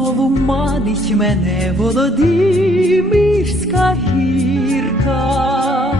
Знову манить мене Володимирська гірка,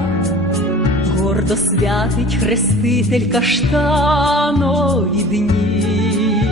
гордо святить хреститель каштанові дні.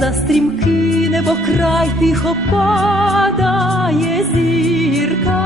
За стрімкий небокрай тихо падає зірка,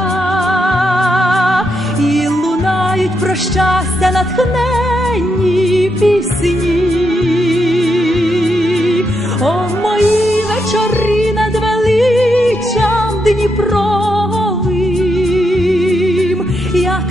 і лунають про щастя натхненні пісні.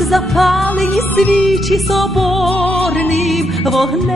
Запалені свічі соборним вогнем,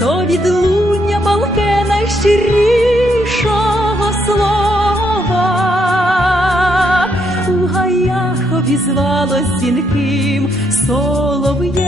то відлуння палке найщирішого слова. У гаях обізвалось дзвінким солов'єм.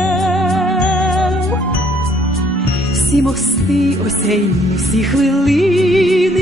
Всі мости осяйні, всі хвилини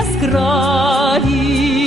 яскраві,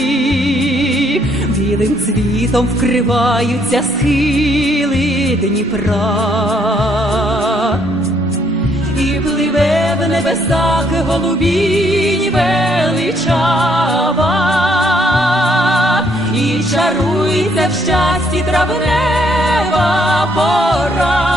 білим цвітом вкриваються схили Дніпра. І пливе в небесах голубінь величава, і чарується в щасті травнева пора.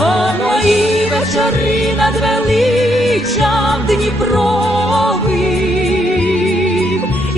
О, мої вечори над величам Дніпровим,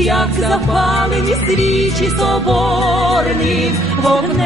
як запалені свічі соборним вогнем,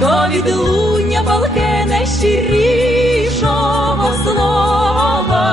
то відлуння палке найщирішого слова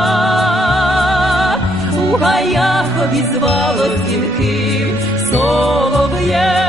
у гаях обізвалось дзвінким солов'єм.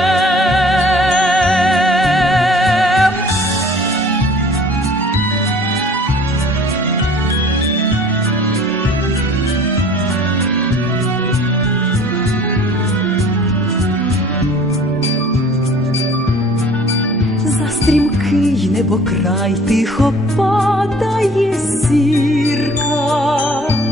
Стрімкий небокрай тихо падає зірка,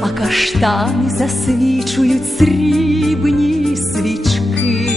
а каштани засвічують срібні свічки.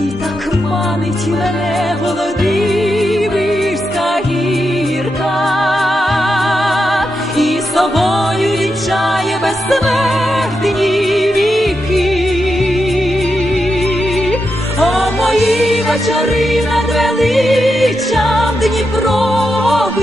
І так манить мене Володимирська гірка, і собою вінчає безсмертні вечори над величам Дніпровим,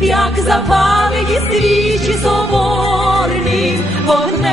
як запалені свічі соборним вогнем,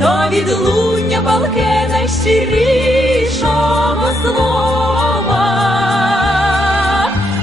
то відлуння палке найщирішого слова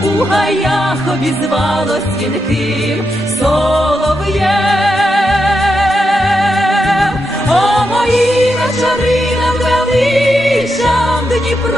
у гаях обізвалось дзвінким солов'єм. і вечоринам величам Дніпровим,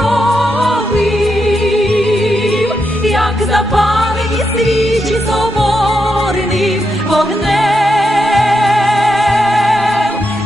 як запалені свічі собореним вогнем,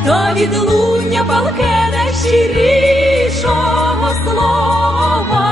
то відлуння палке найщирішого слова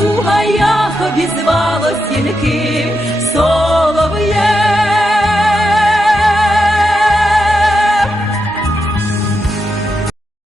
у гаях обізвав.